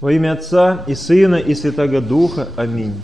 Во имя Отца и Сына и Святого Духа. Аминь.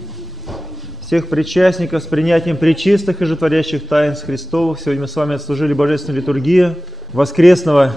Всех причастников с принятием причистых и животворящих тайн Христовых. Сегодня мы с вами отслужили Божественную литургию воскресного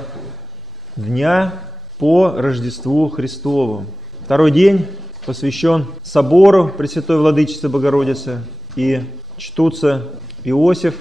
дня по Рождеству Христову. Второй день посвящен собору Пресвятой Владычицы Богородицы. И чтутся Иосиф,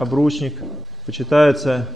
обручник, почитается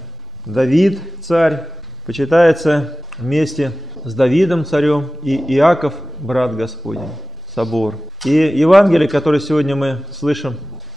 Давид, царь, почитается вместе с Давидом царем и Иаков, брат Господень, собор. И Евангелие, которое сегодня мы слышим,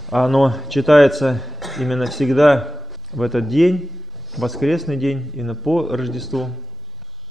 оно читается именно всегда в этот день, воскресный день, именно по Рождеству,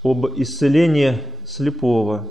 об исцелении слепого,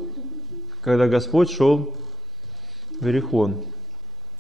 когда Господь шел в Иерихон.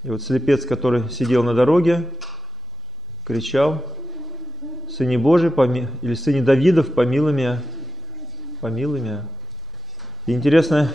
И вот слепец, который сидел на дороге, кричал, «Сыне Божий, поми... или Сыне Давидов, помилуй меня, помилуй меня». И интересно,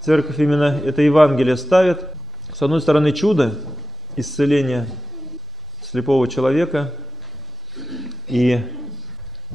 церковь именно это Евангелие ставит. С одной стороны, чудо, исцеления слепого человека, и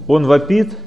он вопит,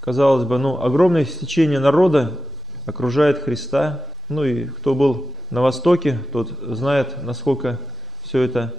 казалось бы, ну, огромное стечение народа окружает Христа. Ну и кто был на Востоке, тот знает, насколько все это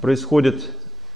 происходит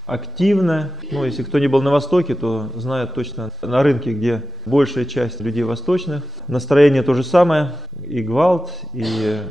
активно. Ну, если кто не был на Востоке, то знает точно на рынке, где большая часть людей восточных. Настроение то же самое, и гвалт, и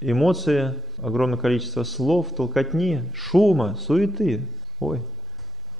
эмоции, огромное количество слов, толкотни, шума, суеты. Ой.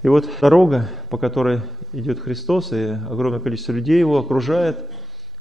И вот дорога, по которой идет Христос, и огромное количество людей его окружает,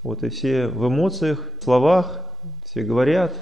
вот и все в эмоциях, в словах, все говорят.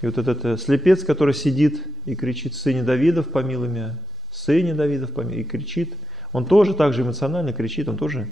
И вот этот э, слепец, который сидит и кричит «Сыне Давидов, помилуй меня», сыне Давидов и кричит. Он тоже так же эмоционально кричит, он тоже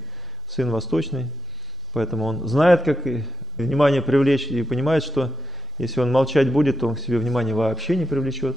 сын восточный. Поэтому он знает, как внимание привлечь и понимает, что если он молчать будет, то он к себе внимание вообще не привлечет.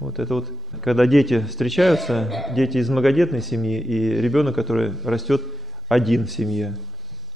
Вот это вот, когда дети встречаются, дети из многодетной семьи и ребенок, который растет один в семье.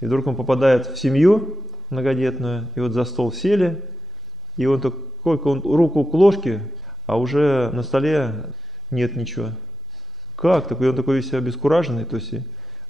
И вдруг он попадает в семью многодетную, и вот за стол сели, и он только он руку к ложке, а уже на столе нет ничего. Как? Такой, он такой весь обескураженный. То есть,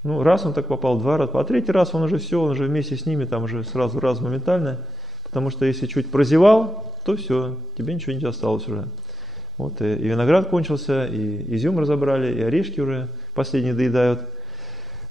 ну, раз он так попал, два раза, а третий раз он уже все, он уже вместе с ними, там уже сразу раз моментально. Потому что если чуть прозевал, то все, тебе ничего не осталось уже. Вот, и, и виноград кончился, и изюм разобрали, и орешки уже последние доедают.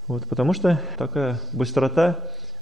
Вот, потому что такая быстрота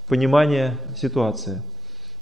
понимания ситуации.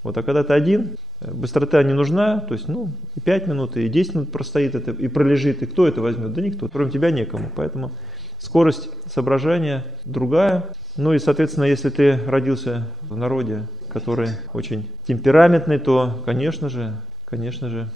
Вот, а когда ты один, Быстрота не нужна, то есть, ну, и 5 минут, и 10 минут простоит это, и пролежит, и кто это возьмет? Да никто, кроме тебя некому. Поэтому скорость соображения другая. Ну и, соответственно, если ты родился в народе, который очень темпераментный, то, конечно же, конечно же,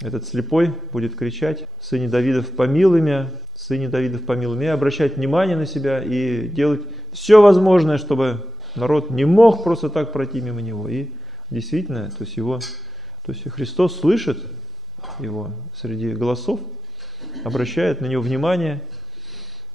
этот слепой будет кричать «Сыне Давидов, помилуй меня, сыне Давидов, помилуй меня», обращать внимание на себя и делать все возможное, чтобы народ не мог просто так пройти мимо него. И действительно, то есть его, то есть Христос слышит его среди голосов, обращает на него внимание,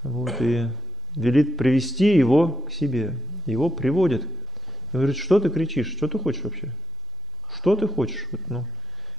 вот, и велит привести его к себе. Его приводит. И говорит, что ты кричишь, что ты хочешь вообще? Что ты хочешь? Вот, ну,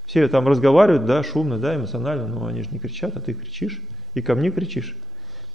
все там разговаривают, да, шумно, да, эмоционально, но они же не кричат, а ты кричишь. И ко мне кричишь,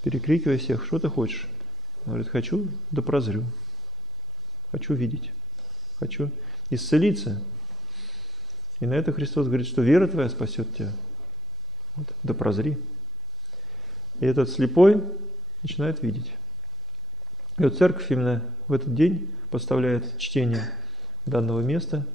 перекрикивая всех, что ты хочешь? Говорит, хочу, да прозрю. Хочу видеть. Хочу исцелиться. И на это Христос говорит, что вера твоя спасет тебя. Вот, да прозри. И этот слепой начинает видеть. И вот церковь именно в этот день поставляет чтение данного места.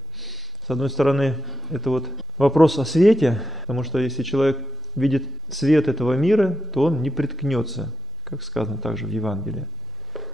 С одной стороны, это вот вопрос о свете, потому что если человек видит свет этого мира, то он не приткнется, как сказано также в Евангелии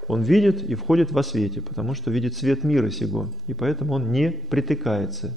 он видит и входит во свете, потому что видит свет мира сего, и поэтому он не притыкается.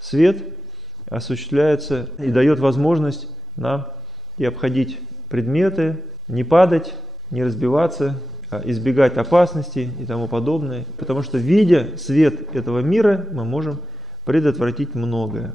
Свет осуществляется и дает возможность нам и обходить предметы, не падать, не разбиваться, а избегать опасностей и тому подобное. Потому что, видя свет этого мира, мы можем предотвратить многое.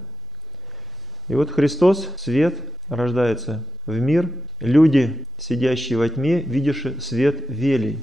И вот Христос, свет, рождается в мир. Люди, сидящие во тьме, видящие свет велий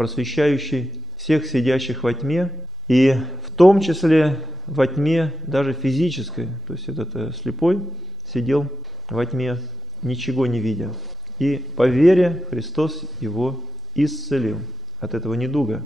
просвещающий всех сидящих во тьме, и в том числе во тьме даже физической. То есть этот э, слепой сидел во тьме, ничего не видя. И по вере Христос его исцелил от этого недуга.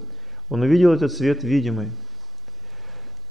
Он увидел этот свет видимый.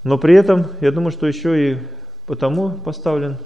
Но при этом, я думаю, что еще и потому поставлен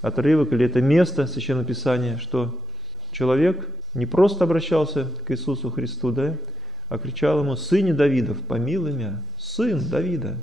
отрывок или это место Священного Писания, что человек не просто обращался к Иисусу Христу, да, а кричал ему, «Сыне Давидов, помилуй меня, сын Давида,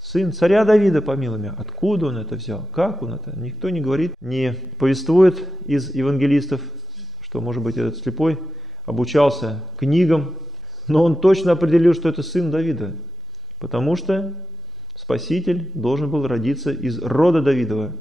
сын царя Давида, помилуй меня». Откуда он это взял? Как он это? Никто не говорит, не повествует из евангелистов, что, может быть, этот слепой обучался книгам, но он точно определил, что это сын Давида, потому что Спаситель должен был родиться из рода Давидова.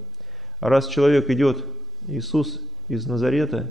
А раз человек идет, Иисус из Назарета,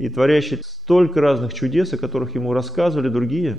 и творящий столько разных чудес, о которых ему рассказывали другие,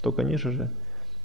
то, конечно же,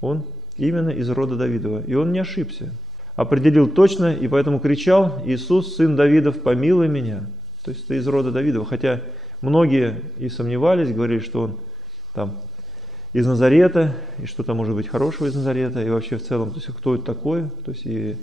он именно из рода Давидова. И он не ошибся. Определил точно, и поэтому кричал, Иисус, сын Давидов, помилуй меня. То есть ты из рода Давидова. Хотя многие и сомневались, говорили, что он там из Назарета, и что-то может быть хорошего из Назарета, и вообще в целом, то есть кто это такой, то есть и,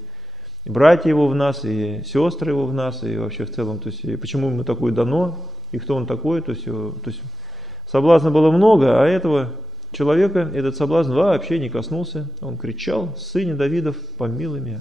и братья его в нас, и сестры его в нас, и вообще в целом, то есть и почему ему такое дано, и кто он такой, то есть, то есть соблазна было много, а этого человека этот соблазн вообще не коснулся, он кричал, сыне Давидов, помилуй меня.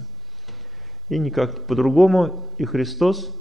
И никак по-другому, и Христос,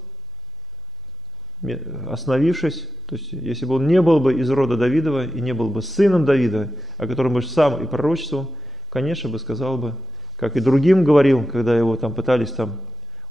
остановившись, то есть, если бы он не был бы из рода Давидова и не был бы сыном Давида, о котором бы сам и пророчествовал, конечно бы сказал бы, как и другим говорил, когда его там пытались там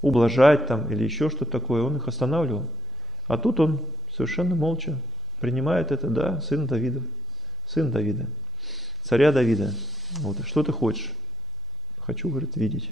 ублажать там или еще что-то такое, он их останавливал. А тут он совершенно молча принимает это, да, сын Давида, сын Давида, царя Давида. Вот, что ты хочешь? Хочу, говорит, видеть.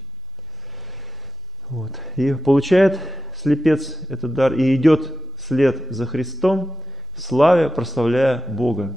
Вот. И получает слепец этот дар и идет след за Христом, славя, прославляя Бога.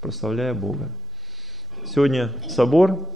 Прославляя Бога. Сегодня собор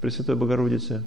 Пресвятой Богородицы,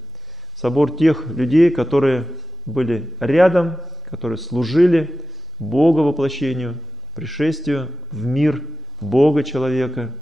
собор тех людей, которые были рядом, которые служили Бога воплощению, пришествию в мир Бога человека.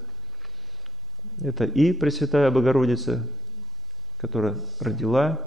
Это и Пресвятая Богородица, которая родила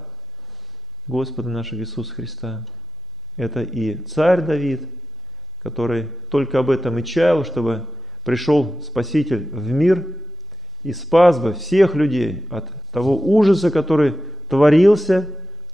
Господа нашего Иисуса Христа. Это и царь Давид – который только об этом и чаял, чтобы пришел Спаситель в мир и спас бы всех людей от того ужаса, который творился.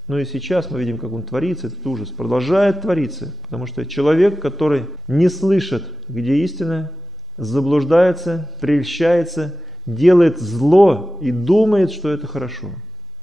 Но и сейчас мы видим, как он творится, этот ужас продолжает твориться, потому что человек, который не слышит, где истина, заблуждается, прельщается, делает зло и думает, что это хорошо.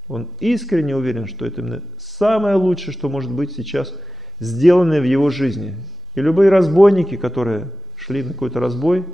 Он искренне уверен, что это именно самое лучшее, что может быть сейчас сделанное в его жизни. И любые разбойники, которые шли на какой-то разбой,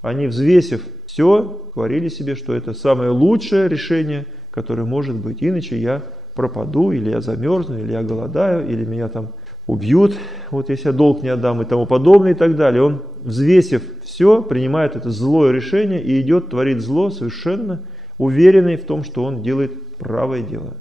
они, взвесив все, говорили себе, что это самое лучшее решение, которое может быть. Иначе я пропаду, или я замерзну, или я голодаю, или меня там убьют, вот если я долг не отдам и тому подобное и так далее. Он, взвесив все, принимает это злое решение и идет творить зло совершенно уверенный в том, что он делает правое дело.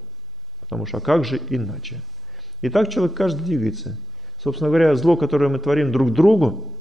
Потому что а как же иначе? И так человек каждый двигается. Собственно говоря, зло, которое мы творим друг другу,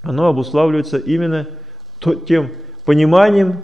оно обуславливается именно тем пониманием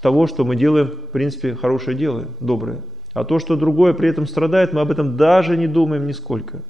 того, что мы делаем, в принципе, хорошее дело, доброе. А то, что другое при этом страдает, мы об этом даже не думаем нисколько.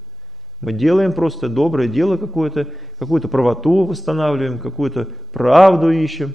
Мы делаем просто доброе дело какое-то, какую-то правоту восстанавливаем, какую-то правду ищем.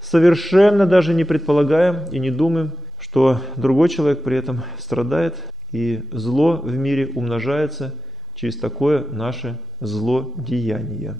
Совершенно даже не предполагаем и не думаем, что другой человек при этом страдает, и зло в мире умножается – через такое наше злодеяние.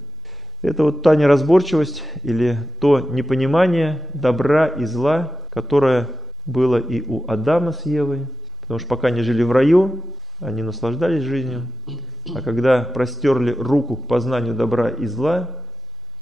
Это вот та неразборчивость или то непонимание добра и зла, которое было и у Адама с Евой, потому что пока они жили в раю, они наслаждались жизнью, а когда простерли руку к познанию добра и зла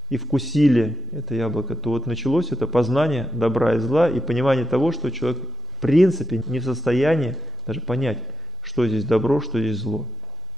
и вкусили это яблоко, то вот началось это познание добра и зла и понимание того, что человек в принципе не в состоянии даже понять, что здесь добро, что здесь зло.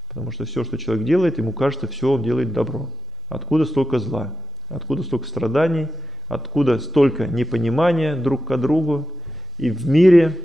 Потому что все, что человек делает, ему кажется, все он делает добро. Откуда столько зла? Откуда столько страданий? Откуда столько непонимания друг к другу и в мире,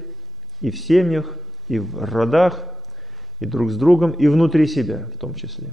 и в семьях, и в родах, и друг с другом, и внутри себя в том числе.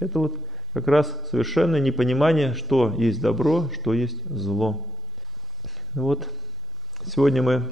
Это вот как раз совершенно непонимание, что есть добро, что есть зло. Вот сегодня мы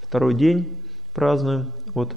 второй день празднуем от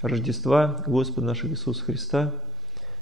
Рождества Господа нашего Иисуса Христа,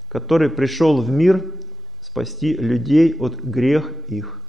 который пришел в мир спасти людей от грех их,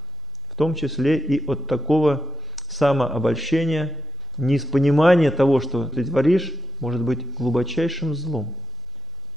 в том числе и от такого самообольщения не из понимания того, что ты творишь, может быть глубочайшим злом.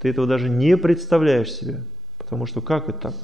Ты этого даже не представляешь себе. Потому что как это так?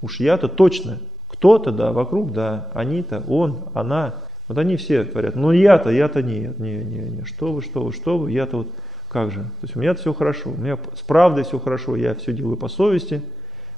Уж я-то точно. Кто-то, да, вокруг, да. Они-то, он, она. Вот они все творят. Но я-то, я-то нет, не, не, не. Что вы, что вы, что вы, я-то вот как же? То есть у меня все хорошо, у меня с правдой все хорошо, я все делаю по совести.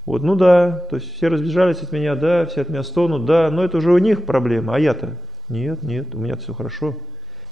Вот, ну да, то есть все разбежались от меня, да, все от меня стонут, да, но это уже у них проблема, а я-то нет, нет, у меня все хорошо.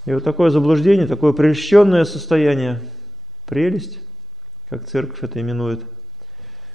И вот такое заблуждение, такое прельщенное состояние, прелесть, как церковь это именует,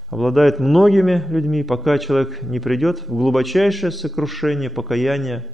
обладает многими людьми, пока человек не придет в глубочайшее сокрушение, покаяние,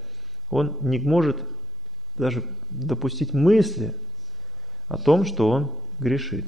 он не может даже допустить мысли о том, что он грешит.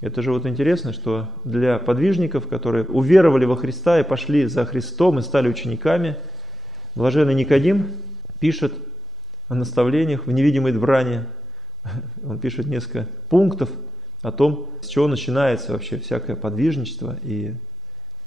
Это же вот интересно, что для подвижников, которые уверовали во Христа и пошли за Христом и стали учениками, блаженный Никодим пишет о наставлениях в невидимой брани. Он пишет несколько пунктов о том, с чего начинается вообще всякое подвижничество. И,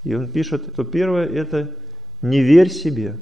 и он пишет, что первое – это «не верь себе».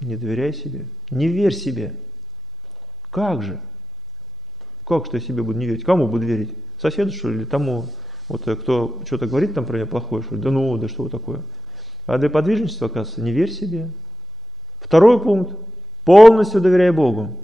Не доверяй себе. Не верь себе. Как же? Как что я себе буду не верить? Кому буду верить? Соседу, что ли, или тому, вот, э, кто что-то говорит там про меня плохое, что ли? Да ну, да что такое? А для подвижничества, оказывается, не верь себе. Второй пункт. Полностью доверяй Богу.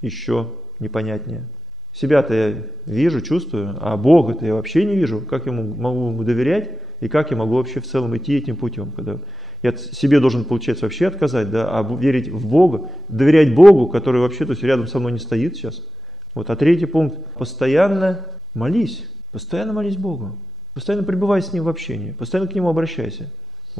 Еще непонятнее. Себя-то я вижу, чувствую, а Бога-то я вообще не вижу. Как я могу ему доверять и как я могу вообще в целом идти этим путем, когда я себе должен, получается, вообще отказать, да, а верить в Бога, доверять Богу, который вообще то есть, рядом со мной не стоит сейчас – вот. А третий пункт. Постоянно молись. Постоянно молись Богу. Постоянно пребывай с Ним в общении. Постоянно к Нему обращайся.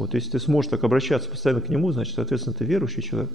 Вот, если ты сможешь так обращаться постоянно к Нему, значит, соответственно, ты верующий человек.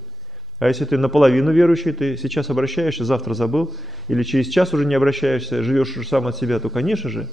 А если ты наполовину верующий, ты сейчас обращаешься, завтра забыл, или через час уже не обращаешься, живешь уже сам от себя, то, конечно же,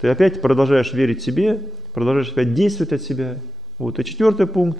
ты опять продолжаешь верить себе, продолжаешь опять действовать от себя. Вот. И четвертый пункт.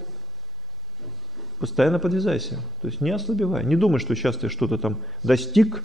Постоянно подвязайся. То есть не ослабевай. Не думай, что сейчас ты что-то там достиг,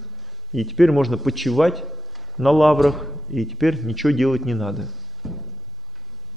и теперь можно почивать на лаврах, и теперь ничего делать не надо.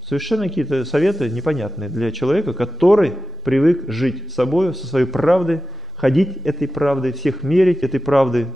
Совершенно какие-то советы непонятные для человека, который привык жить собой, со своей правдой, ходить этой правдой, всех мерить этой правдой.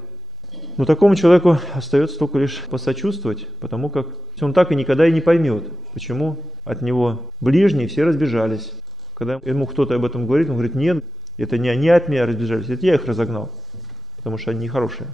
Но такому человеку остается только лишь посочувствовать, потому как он так и никогда и не поймет, почему от него ближние все разбежались. Когда ему кто-то об этом говорит, он говорит, нет, это не они от меня разбежались, это я их разогнал, потому что они нехорошие.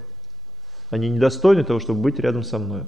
Они недостойны того, чтобы быть рядом со мной.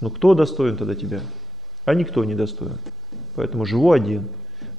Ну кто достоин тогда тебя? А никто не достоин. Поэтому живу один.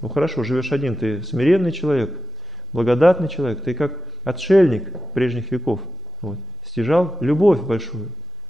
Ну хорошо, живешь один, ты смиренный человек, благодатный человек, ты как отшельник прежних веков. Вот. Стяжал любовь большую.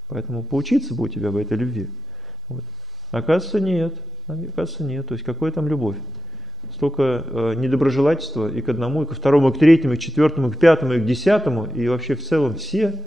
Поэтому поучиться бы у тебя в этой любви. Вот. Оказывается, нет. Оказывается, нет. То есть, какая там любовь? Столько э, недоброжелательства и к одному, и ко второму, и к третьему, и к четвертому, и к пятому, и к десятому, и вообще в целом все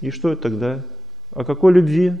и что это тогда? О какой любви,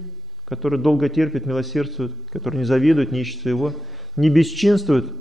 которая долго терпит, милосердствует, которая не завидует, не ищет своего, не бесчинствует?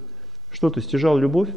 Что ты стяжал любовь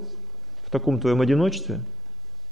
в таком твоем одиночестве?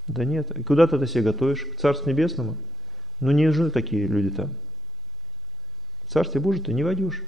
Да нет. И куда ты это себе готовишь? К Царству Небесному? Ну не нужны такие люди там. В Царствие Божие ты не войдешь.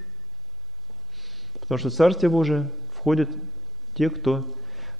Потому что в Царствие Божие входят те, кто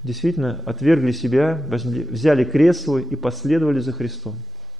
действительно отвергли себя, взяли крест свой и последовали за Христом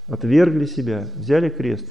отвергли себя, взяли крест.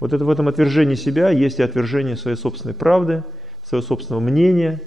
Вот это в этом отвержении себя есть и отвержение своей собственной правды, своего собственного мнения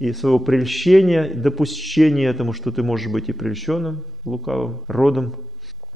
и своего прельщения, допущения этому, что ты можешь быть и прельщенным, лукавым, родом.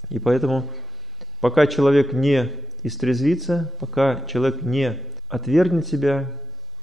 И поэтому, пока человек не истрезвится, пока человек не отвергнет себя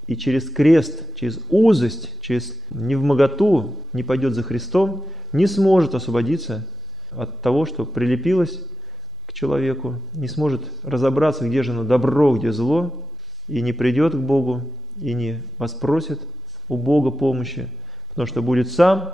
и через крест, через узость, через невмоготу не пойдет за Христом, не сможет освободиться от того, что прилепилось к человеку, не сможет разобраться, где же оно добро, где зло, и не придет к Богу, и не воспросит у Бога помощи, потому что будет сам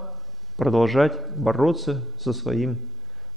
продолжать бороться со своим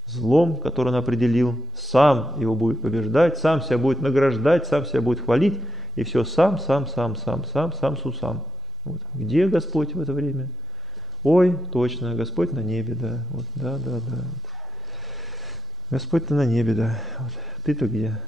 злом, который он определил, сам его будет побеждать, сам себя будет награждать, сам себя будет хвалить, и все сам, сам, сам, сам, сам, сам, су, сам. Вот. Где Господь в это время? Ой, точно, Господь на небе, да, вот, да, да, да. Господь ты на небе, да. Вот. Ты-то где?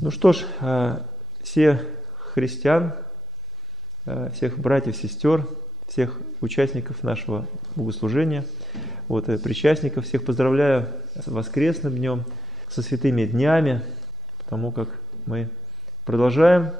Ну что ж, а, все христиан, а, всех братьев, сестер, всех участников нашего богослужения Вот, и причастников всех поздравляю с воскресным днем, со святыми днями, потому как мы продолжаем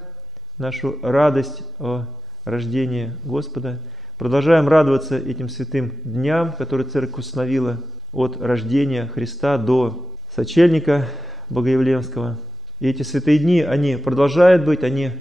нашу радость о рождении Господа, продолжаем радоваться этим святым дням, которые Церковь установила от рождения Христа до сочельника Богоявленского. И эти святые дни, они продолжают быть, они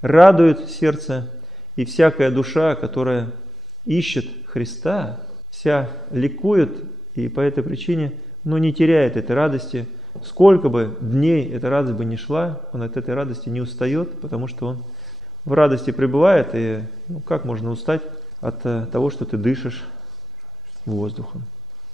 радуют сердце, и всякая душа, которая ищет Христа, вся ликует, и по этой причине, но не теряет этой радости. Сколько бы дней эта радость бы не шла, он от этой радости не устает, потому что он в радости пребывает, и ну, как можно устать от э, того, что ты дышишь воздухом?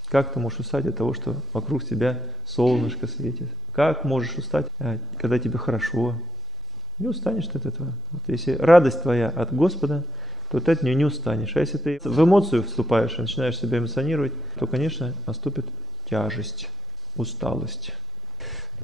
Как ты можешь устать от того, что вокруг тебя солнышко светит? Как можешь устать, э, когда тебе хорошо? Не устанешь ты от этого. Вот если радость твоя от Господа, то ты от нее не устанешь. А если ты в эмоцию вступаешь и начинаешь себя эмоционировать, то, конечно, наступит тяжесть, усталость.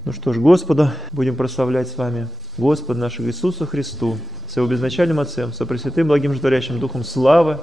Ну что ж, Господа будем прославлять с вами, Господа нашего Иисуса Христу, с Его безначальным Отцем, со Пресвятым Благим Животворящим Духом славы,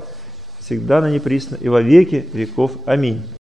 всегда на неприсно и во веки веков. Аминь.